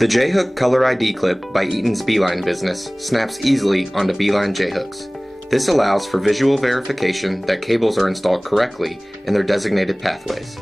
The J-Hook Color ID clip by Eaton's B-Line business snaps easily onto B-Line J-hooks. This allows for visual verification that cables are installed correctly in their designated pathways.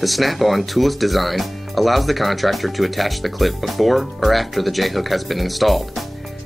The snap-on toolless design allows the contractor to attach the clip before or after the J-hook has been installed.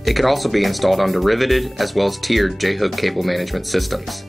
It can also be installed on riveted as well as tiered J-hook cable management systems.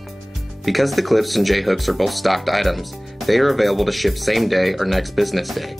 Because the clips and J-hooks are both stocked items, they are available to ship same day or next business day.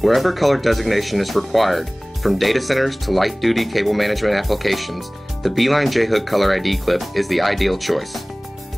Wherever color designation is required, from data centers to light duty cable management applications, the B-Line J-Hook Color ID clip is the ideal choice.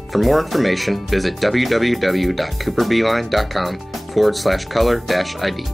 For more information, visit www.cooperbline.com forward slash color dash ID.